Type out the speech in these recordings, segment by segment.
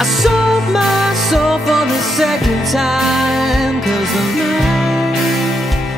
I sold my soul for the second time Cause the man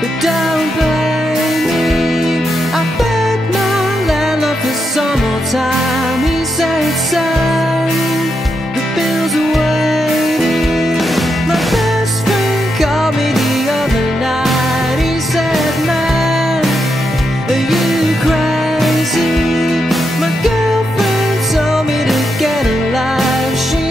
that don't blame me I begged my landlord for some more time. He said, son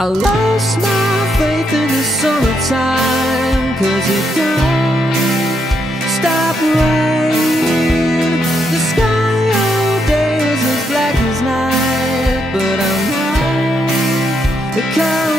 I lost my faith in the summertime Cause it don't stop rain The sky all day is as black as night But I'm not the kind